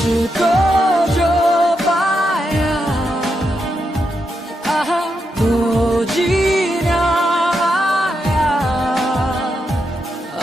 तुझको जो पाया आहा, तो जीना आया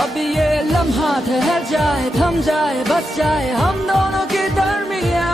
अब ये लम्हा ठहर जाए थम जाए बस जाए हम दोनों के दरमिया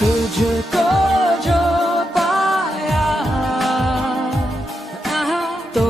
तुझको जो पाया आहा, तो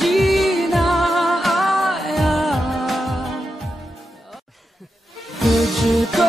जीना आया। तुझको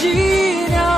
जीना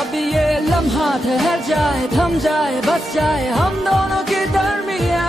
अब ये लम्हा ठहर जाए, थम जाए, बस जाए, हम दोनों के दरमिया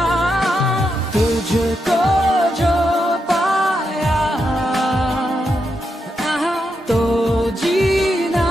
तुझको जो पाया। तो जीना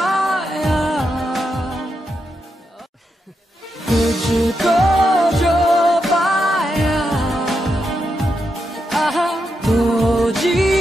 आया। तुझको जो पाया। तो जीना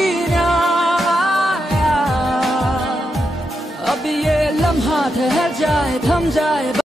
आया अब ये लम्हा ठहर जाए थम जाए